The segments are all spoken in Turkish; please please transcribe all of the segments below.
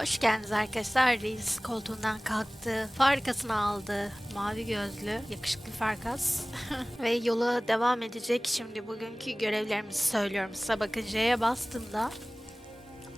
Hoş geldiniz arkadaşlar. Reis koltuğundan kalktı. Farkasını aldı. Mavi gözlü, yakışıklı farkas. Ve yola devam edecek. Şimdi bugünkü görevlerimizi söylüyorum size. Bakın J'ye bastığımda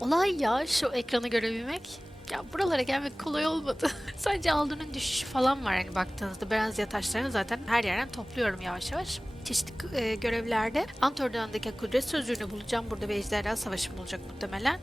olay ya şu ekranı görebilmek. Ya buralara gelmek kolay olmadı. Sadece aldığının düşüşü falan var hani baktığınızda. Beyaz taşlarını zaten her yerden topluyorum yavaş yavaş. Çeşitli e, görevlerde Antor Dağı'ndaki kudret sözcüğünü bulacağım. Burada bir ejderha savaşım olacak muhtemelen.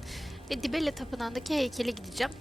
Ve Dibelle Tapınağı'ndaki heykele gideceğim.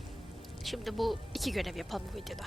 Şimdi bu iki görev yapalım bu videoda.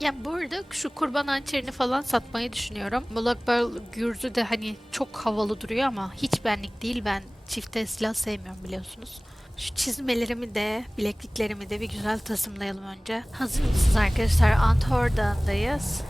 Ya burada şu kurban hançerini falan satmayı düşünüyorum. Mulakbel gürzü de hani çok havalı duruyor ama hiç benlik değil. Ben çifte silah sevmiyorum biliyorsunuz. Şu çizmelerimi de, bilekliklerimi de bir güzel tasımlayalım önce. Hazır mısınız arkadaşlar? Antor Dağı'ndayız.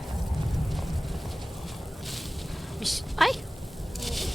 Ay!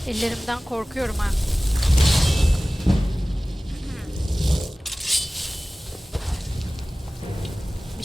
Ellerimden korkuyorum ha.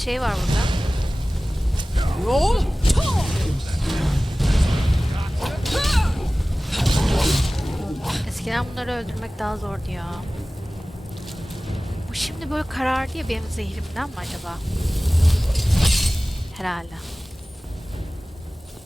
Şey var burada. Eskiden bunları öldürmek daha zordu ya. Bu şimdi böyle karardı ya benim zehrimden mi acaba? Herhalde.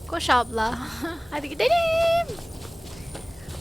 Koş abla. Hadi gidelim.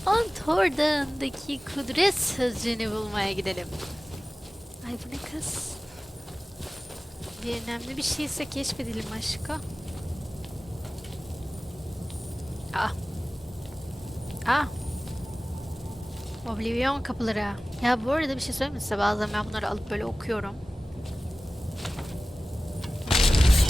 Antor Dağı'ndaki kudret sözcüğünü bulmaya gidelim. Ay bu ne kız? Bir önemli bir şeyse keşfedelim aşka. Ah. Ah. Oblivion kapıları. Ya bu arada bir şey söyleyeyim mi size? Bazen ben bunları alıp böyle okuyorum.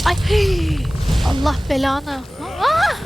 Ay! Allah belanı. Ah!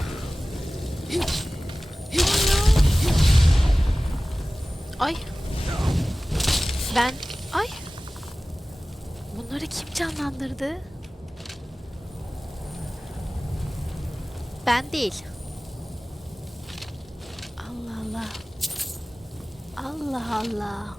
Ay. Ben... Ay. Bunları kim canlandırdı? Ben değil. Allah Allah. Allah Allah.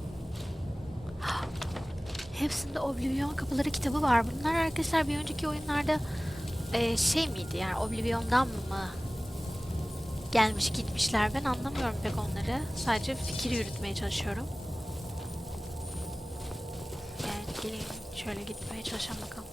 Hepsinde Oblivion kapıları kitabı var. Bunlar arkadaşlar bir önceki oyunlarda e, şey miydi yani Oblivion'dan mı gelmiş gitmişler. Ben anlamıyorum pek onları. Sadece fikir yürütmeye çalışıyorum. Gelin şöyle gitmeye çalışalım bakalım.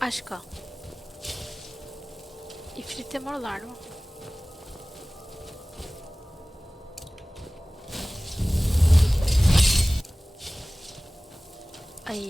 Aşko. İfritim oralarda mı? Ay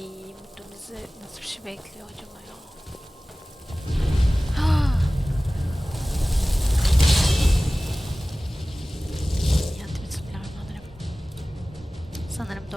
burada bizi nasıl bir şey bekliyor acaba ya?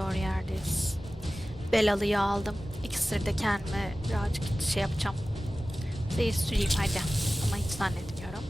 Doğru yerdeyiz. Belalı'yı aldım. İkisini de kendime birazcık şey yapacağım. Zehir süreyim hadi. Ama hiç zannetmiyorum.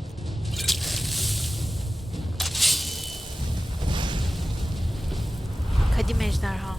Kadim ejderha.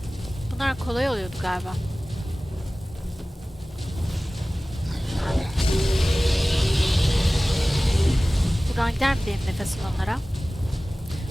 Bunlar kolay oluyordu galiba. Buradan gider mi benim nefesim onlara?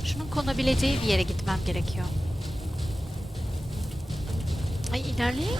Şunun konabileceği bir yere gitmem gerekiyor. Ay ilerleyeyim.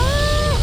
Aa!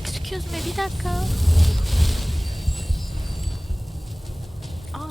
Excuse me bir dakika. Aa.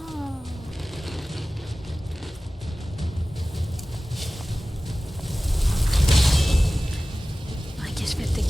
Ay keşfettik.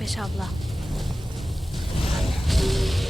F5 abla.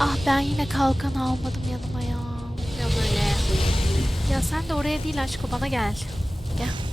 Ah ben yine kalkan almadım yanıma ya. Ya böyle. Ya sen de oraya değil aşko bana gel. Gel.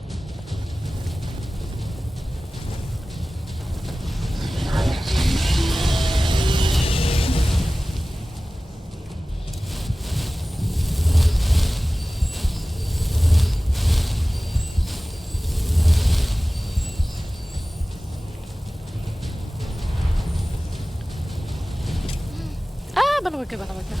Aa bana bakıyor bana bakıyor.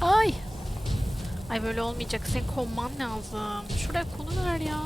Ay. Ay böyle olmayacak. Senin konman lazım. Şuraya konu ver ya.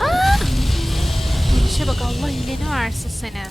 Aa! İşe bak Allah iyiliğini versin senin.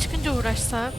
çıkınca uğraşsak.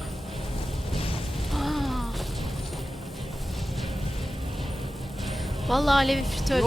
Vallahi Alev İfrit'i öldür.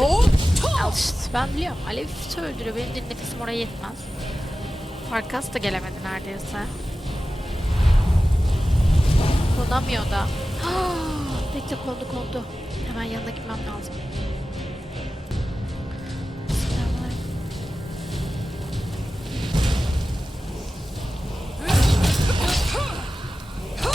Al işte ben biliyorum. Alev İfrit'i öldürüyor. Benim de nefesim oraya yetmez. Farkas da gelemedi neredeyse. Konamıyor da. Bekle kondu kondu. Hemen yanına gitmem lazım.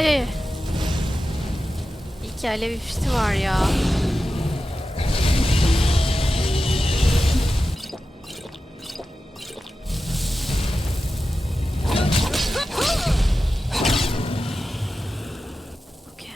Ay ay. İki alev ifti var ya. Okey.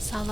Sağ.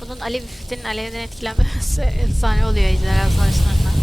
Bunun alev iftinin alevden etkilenmemesi efsane oluyor ejderha savaşlarında.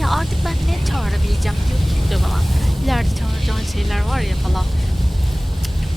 Ya artık ben ne çağırabileceğim diyor ki bana. İleride çağıracağın şeyler var ya falan.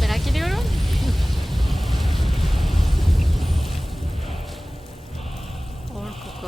Merak ediyorum. Orkuku.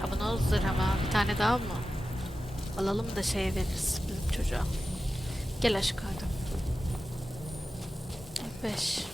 Ha bunu zırh ama bir tane daha mı? Alalım da şeye veririz bizim çocuğa. Gel aşkım hadi. Beş.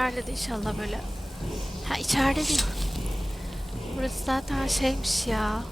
İçeride de inşallah böyle. Ha içeride değil. Burası zaten şeymiş ya.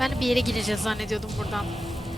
Ben bir yere gireceğiz zannediyordum buradan.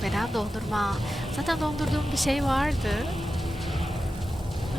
Neden dondurma? Zaten dondurduğum bir şey vardı.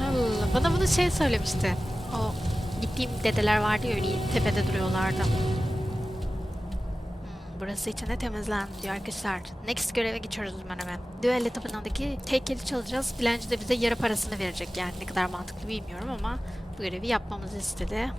Allah, bana bunu şey söylemişti. O gittiğim dedeler vardı ya öyle tepede duruyorlardı. Hmm, Burası içinde temizlendi diyor arkadaşlar. Next göreve geçiyoruz hemen hemen. Düelle tapınağındaki heykeli çalacağız. Dilenci de bize yarı parasını verecek yani ne kadar mantıklı bilmiyorum ama bu görevi yapmamızı istedi.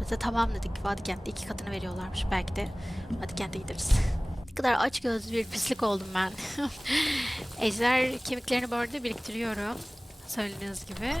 Biz de tamam dedik. Vadikent'te iki katını veriyorlarmış. Belki de Vadikent'e gideriz. ne kadar aç gözlü bir pislik oldum ben. Ejder kemiklerini bu arada biriktiriyorum. Söylediğiniz gibi.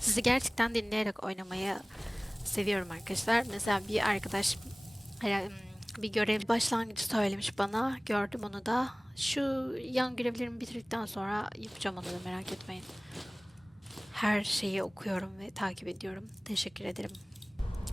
Sizi gerçekten dinleyerek oynamayı seviyorum arkadaşlar. Mesela bir arkadaş e, bir görev başlangıcı söylemiş bana. Gördüm onu da. Şu yan görevlerimi bitirdikten sonra yapacağım onu da merak etmeyin. Her şeyi okuyorum ve takip ediyorum. Teşekkür ederim.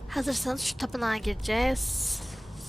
Hazırsanız şu tapınağa gireceğiz.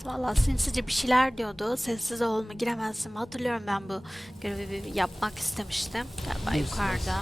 Valla sinsice bir şeyler diyordu. Sessiz olma giremezsin. Hatırlıyorum ben bu görevi yapmak istemiştim. Galiba yukarıda.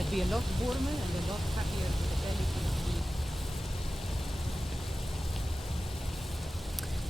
I'd be a lot warmer and a lot happier with a belly full of meat.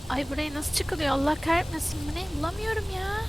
Ay buraya nasıl çıkılıyor? Allah kahretmesin bu ne? Bulamıyorum ya.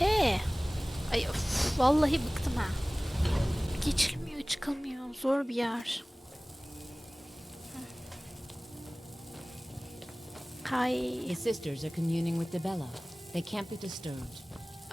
Ee. Ay of, vallahi bıktım ha. Geçilmiyor, çıkılmıyor. Zor bir yer. Hi. The sisters are communing with Debella. They can't be disturbed.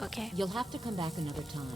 Okay. You'll have to come back another time.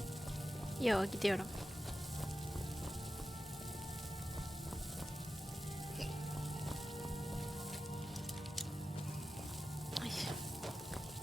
Yo gidiyorum.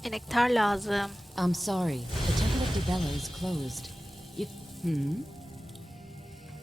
Enektar lazım. I'm sorry. The Temple of Debella is closed. You... Hmm?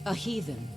A heathen.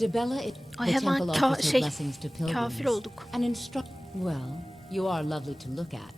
Debella... It, Ay the hemen temple ka- şey, blessings to pilgrims. kafir olduk. And instruct... Well, you are lovely to look at.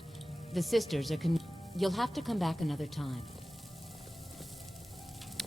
The sisters are... Con- You'll have to come back another time.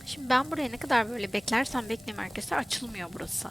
Şimdi ben buraya ne kadar böyle beklersem bekleyeyim arkadaşlar açılmıyor burası.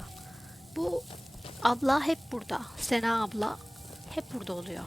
Bu abla hep burada. Sena abla hep burada oluyor.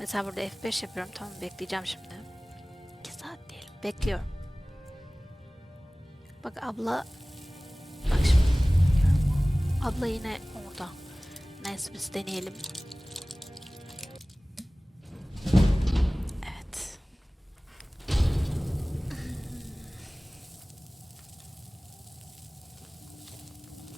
Mesela burada F5 yapıyorum. Tamam bekleyeceğim şimdi. 2 saat diyelim. Bekliyorum. Bak abla bak şimdi. Abla yine orada. Neyse biz deneyelim.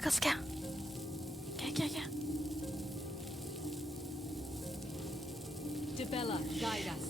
Farkas gel. Gel gel gel. Dibella, guide us.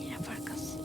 Yine Farkas.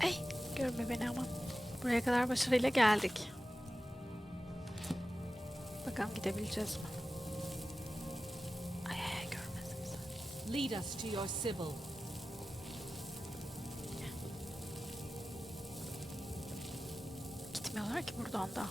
Ey görme beni aman. Buraya kadar başarıyla geldik. Bakalım gidebileceğiz mi? Lead us to your Sibyl. Gitmiyorlar ki buradan da.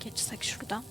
Geçsek şuradan.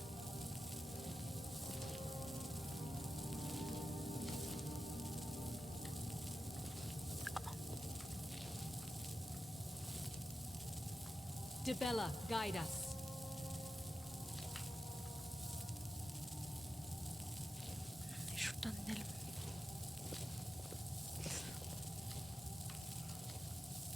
Dibella, guide us.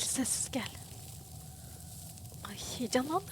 Gel sessiz gel. Ay heyecanlandım.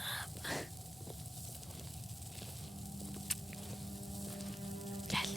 Gel.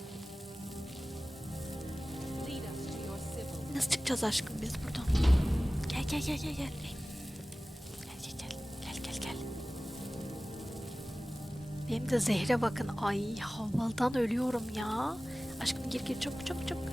Nasıl çıkacağız aşkım biz buradan? Gel gel gel gel. Gel gel gel. Gel gel gel. Benim de zehre bakın. Ay havadan ölüyorum ya. Aşkım gir gir çabuk çabuk çabuk.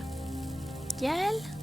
Gel.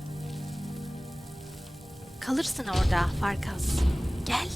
Kalırsın orada Farkas. Gel.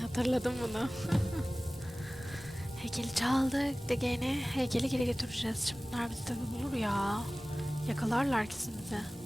Hatırladım bunu. Heykeli çaldık de gene heykeli geri götüreceğiz. Şimdi bunlar bizi tabi bulur ya. Yakalarlar kesin bizi.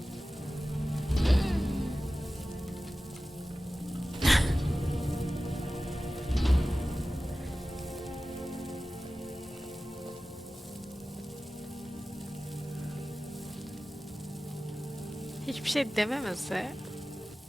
Hiçbir şey dememese.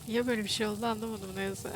Niye böyle bir şey oldu anlamadım neyse.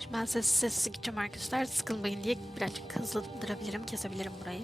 Şimdi ben sessiz sessiz gideceğim arkadaşlar. Sıkılmayın diye birazcık hızlandırabilirim, kesebilirim burayı.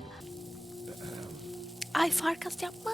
Ay Farkas yapma.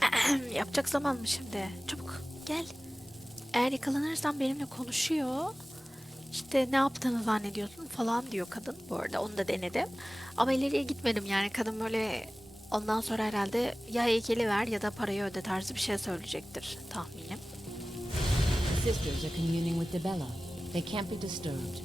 Yapacak zaman mı şimdi? Çabuk gel. Eğer yakalanırsan benimle konuşuyor. İşte ne yaptığını zannediyorsun falan diyor kadın. Bu arada onu da denedim. Ama ileriye gitmedim yani. Kadın böyle ondan sonra herhalde ya heykeli ver ya da parayı öde tarzı bir şey söyleyecektir tahminim. Sisters are communing with Dibella. They can't be disturbed.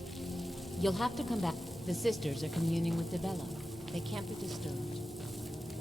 You'll have to come back. The sisters are communing with Dibella. They can't be disturbed.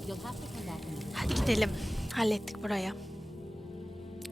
You'll have to come back Hadi gidelim. Hallettik burayı.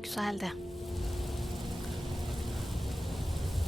Güzeldi.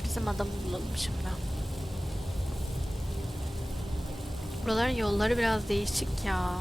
Bizim adamı bulalım şimdi. Buraların yolları biraz değişik ya.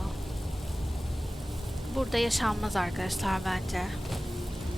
Burada yaşanmaz arkadaşlar bence.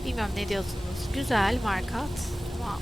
Bilmiyorum ne diyorsunuz. Güzel markat ama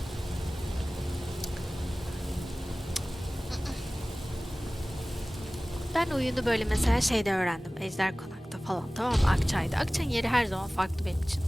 Ben oyunu böyle mesela şeyde öğrendim. Ejder Konak'ta falan tamam mı? Akçay'da. Akçay'ın yeri her zaman farklı benim için.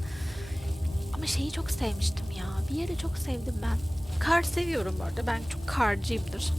Ama şeyi çok sevmiştim ya. Bir yeri çok sevdim ben. Kar seviyorum bu arada. Ben çok karcıyımdır.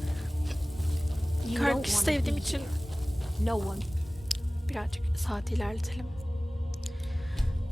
Kar sevdiğim için. No one. Birazcık saati ilerletelim.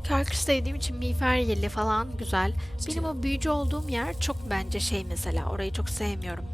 Karkış sevdiğim için miğfer yeli falan güzel. Benim o büyücü olduğum yer çok bence şey mesela. Orayı çok sevmiyorum.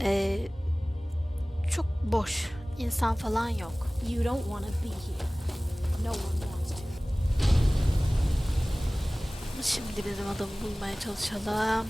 Ee, çok boş. İnsan falan yok. You don't want to be here. No one wants to. Şimdi bizim adamı bulmaya çalışalım.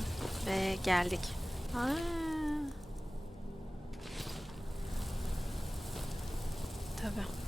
Ve geldik. Aa. Tabii.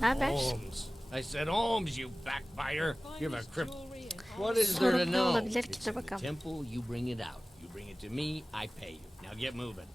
Ne haber? Holmes. I said Holmes, you backbiter. You're a crip. What is there Sorun to ne know? olabilir ki? It's in the bakalım. temple, you bring it out. You bring it to me, I pay you. Now get moving.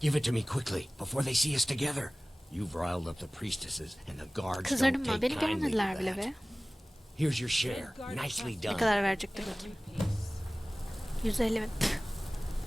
Give it to me quickly, before they see us together. You've riled up the priestesses, and the guards Kızarım don't mı? take kindly to görmediler bile that. be. Here's your share. Nicely Ne done. kadar verecekti bakayım. 150 mi? Püh.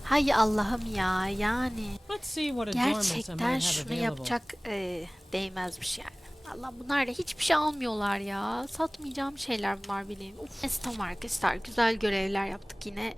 Hay Allah'ım ya yani. Let's see what adornments I might Gerçekten have şunu available. yapacak e, değmezmiş yani. Allah bunlar da hiçbir şey almıyorlar ya. Satmayacağım şeyler bunlar benim. Uf. Neyse tamam arkadaşlar güzel görevler yaptık yine.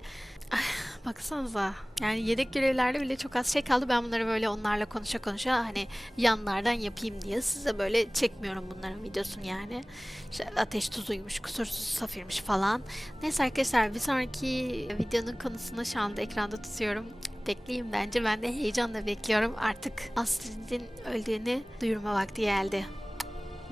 Baksanıza. Yani yedek görevlerde bile çok az şey kaldı. Ben bunları böyle onlarla konuşa konuşa hani yanlardan yapayım diye size böyle çekmiyorum bunların videosunu yani. İşte ateş tuzuymuş, kusursuz safirmiş falan. Neyse arkadaşlar bir sonraki videonun konusunu şu anda ekranda tutuyorum. Bekleyin bence. Ben de heyecanla bekliyorum. Artık Astrid'in öldüğünü duyurma vakti geldi.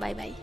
Bye bye.